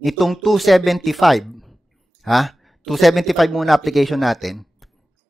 itong 275, ha? 275 muna application natin,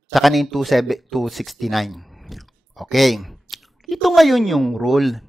sa kanin 269. Okay. Ito ngayon yung rule.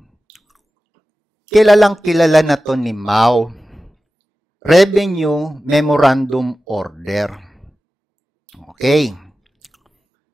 Kilalang kilala na to ni Mao. Revenue Memorandum Order. Okay.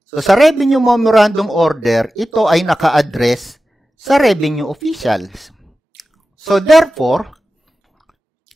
So sa Revenue Memorandum Order, ito ay naka-address sa revenue officials. So therefore,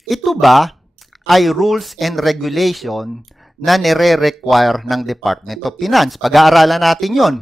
ito ba ay rules and regulation na nire-require ng Department of Finance? Pag-aaralan natin yon.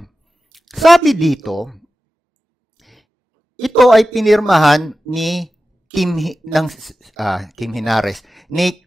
Sabi dito, ito ay pinirmahan ni Kim ng uh, Kim Hinares ni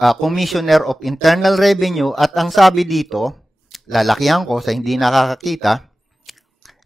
uh, Commissioner of Internal Revenue at ang sabi dito, lalakihan ko sa hindi nakakakita,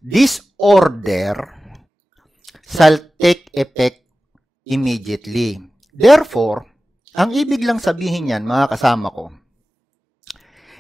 this order shall take effect immediately. Therefore, ang ibig lang sabihin niyan, mga kasama ko,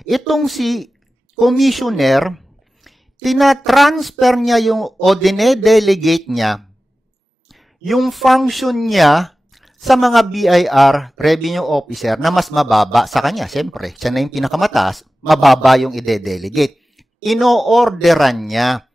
itong si commissioner, tinatransfer niya yung, o dinedelegate niya, yung function niya sa mga BIR revenue officer na mas mababa sa kanya. Siyempre, siya na yung pinakamataas, mababa yung ide-delegate. Ino-orderan niya.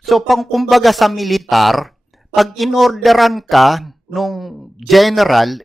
So, pang kumbaga sa militar, pag inorderan ka nung general,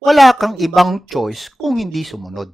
wala kang ibang choice kung hindi sumunod.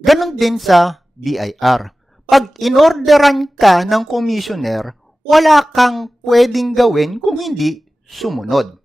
Ganon din sa BIR. Pag inorderan ka ng commissioner, wala kang pwedeng gawin kung hindi sumunod.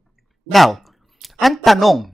Now, ang tanong,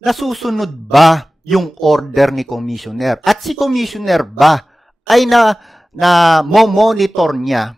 nasusunod ba yung order ni commissioner? At si commissioner ba ay na na mo-monitor niya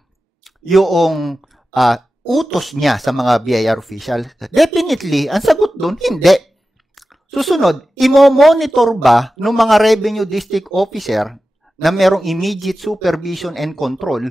yung uh, utos niya sa mga BIR official? Definitely, ang sagot doon, hindi. Susunod, imo-monitor ba ng mga revenue district officer na merong immediate supervision and control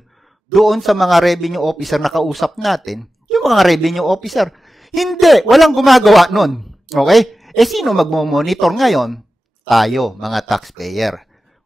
doon sa mga revenue officer na kausap natin, yung mga revenue officer. Hindi, walang gumagawa nun. Okay? Eh sino magmo-monitor ngayon? Tayo, mga taxpayer.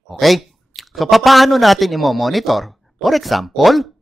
Okay? So paano natin imo-monitor? For example,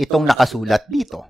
itong nakasulat dito.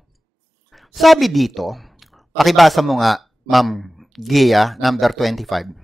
Sabi dito, pakibasa mo nga, Ma'am Gia, number 25.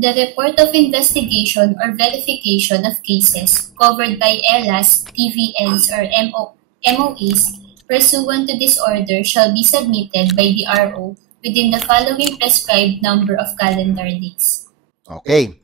The report of investigation or verification of cases covered by ELAS, TVNs, or MO, MOAs pursuant to this order shall be submitted by the RO within the following prescribed number of calendar days. Okay.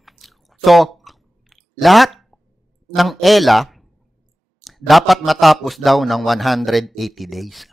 So, lahat ng ELA dapat matapos daw ng 180 days.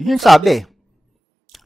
Yun sabi.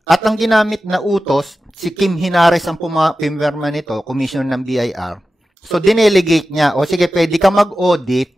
At ang ginamit na utos, si Kim Hinares ang pumirma nito, commissioner ng BIR. So, dinelegate niya, o sige, pwede ka mag-audit,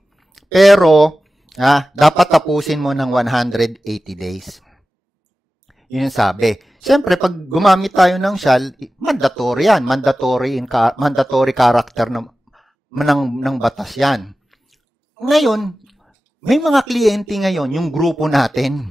pero ah, dapat tapusin mo ng 180 days. Yun yung sabi. Siyempre, pag gumamit tayo ng shall, mandatory yan. Mandatory, in mandatory character ng, ng, ng batas yan. Ngayon, may mga kliyente ngayon, yung grupo natin,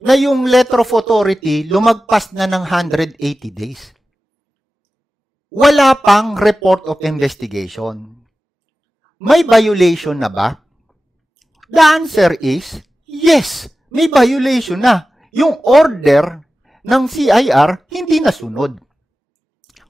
na yung letter of authority lumagpas na ng 180 days. Wala pang report of investigation. May violation na ba? The answer is, yes, may violation na. Yung order ng CIR hindi nasunod.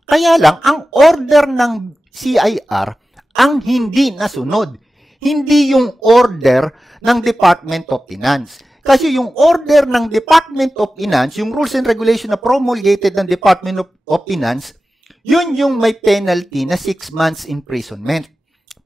Kaya lang, ang order ng CIR ang hindi nasunod hindi yung order ng Department of Finance. Kasi yung order ng Department of Finance, yung rules and regulation na promulgated ng Department of, of Finance, yun yung may penalty na 6 months imprisonment.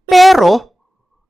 Pero,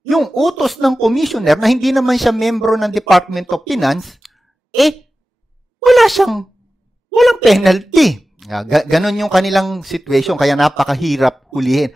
yung utos ng commissioner na hindi naman siya membro ng Department of Finance, eh, wala siyang, walang penalty. Ganon yung kanilang situation, kaya napakahirap hulihin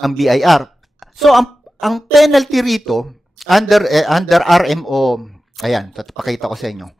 ang BIR. So, ang ang penalty rito, under, eh, under RMO, ayan, pakita ko sa inyo.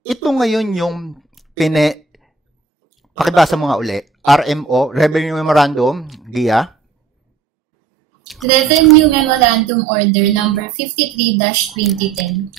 Ito ngayon yung pine, pakibasa mo nga uli, RMO, Revenue Memorandum, GIA. Revenue Memorandum Order Number 53-2010.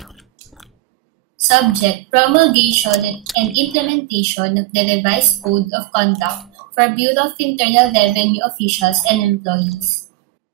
Subject, promulgation and implementation of the revised Code of Conduct for Bureau of Internal Revenue Officials and Employees.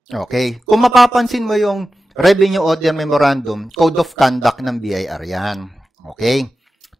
Okay. Kung mapapansin mo yung Revenue Order Memorandum, Code of Conduct ng BIR yan. Okay.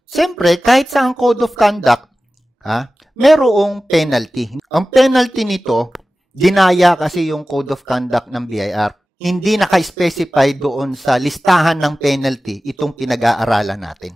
Siyempre, kahit sa Code of Conduct, ha, merong penalty. Ang penalty nito, dinaya kasi yung Code of Conduct ng BIR. Hindi naka-specify doon sa listahan ng penalty itong pinag-aaralan natin.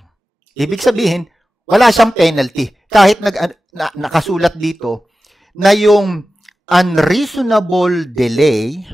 Ibig sabihin, wala siyang penalty. Kahit nag, na, nakasulat dito na yung unreasonable delay,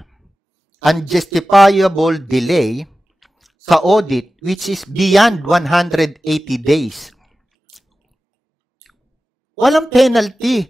unjustifiable delay sa audit which is beyond 180 days. Walang penalty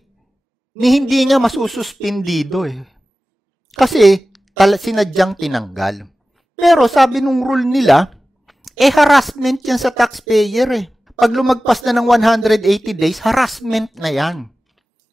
ni hindi nga masususpindido eh. Kasi tal- sinadyang tinanggal. Pero sabi nung rule nila, eh harassment yan sa taxpayer eh. Pag lumagpas na ng 180 days, harassment na yan.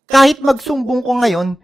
Kahit magsumbong ko ngayon,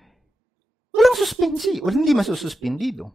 walang suspensi. Walang hindi masususpindido.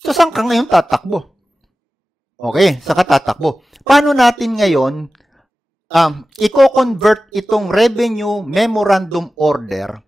So, saan ka ngayon tatakbo? Okay, sa tatakbo. Paano natin ngayon um, i-convert itong revenue memorandum order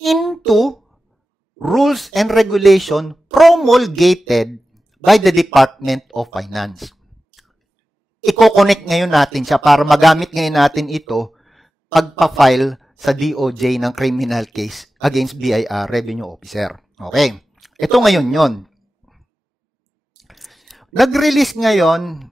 into rules and regulation promulgated by the Department of Finance. Iko-connect ngayon natin siya para magamit ngayon natin ito pagpa-file sa DOJ ng criminal case against BIR revenue officer. Okay. Ito ngayon yon. Nag-release ngayon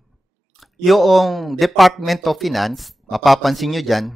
yung Department of Finance mapapansin nyo dyan,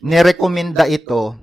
nirekomenda ito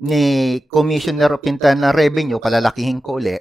ni Commissioner of Internal Revenue, kalalakihin ko uli.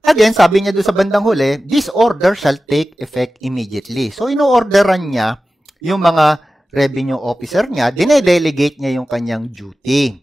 Again, sabi niya doon sa bandang huli, this order shall take effect immediately. So, ino-orderan niya yung mga revenue officer niya, dinedelegate niya yung kanyang duty.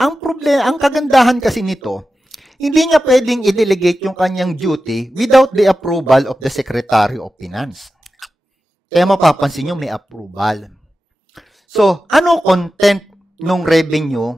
Ang problema, ang kagandahan kasi nito, hindi niya pwedeng i-delegate yung kanyang duty without the approval of the Secretary of Finance. Kaya mapapansin nyo, may approval. So, ano content ng revenue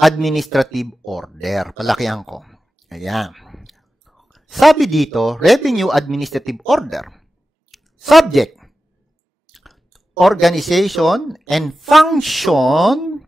administrative order? Palakihan ko. Ayan. Sabi dito, revenue administrative order. Subject, organization and function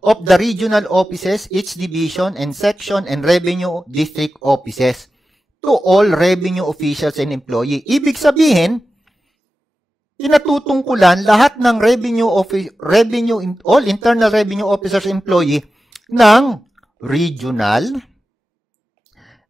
of the regional offices, each division and section and revenue district offices to all revenue officials and employee. Ibig sabihin, pinatutungkulan lahat ng revenue office, revenue all internal revenue officers employee ng regional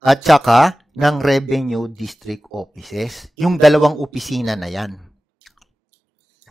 at saka ng revenue district offices. Yung dalawang opisina na yan.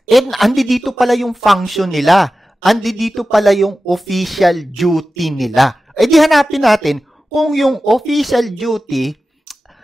And andi dito pala yung function nila. Andi dito pala yung official duty nila. Eh di hanapin natin kung yung official duty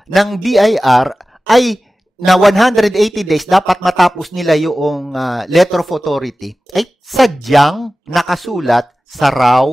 ng BIR ay na 180 days dapat matapos nila yung uh, letter of authority ay sadyang nakasulat sa raw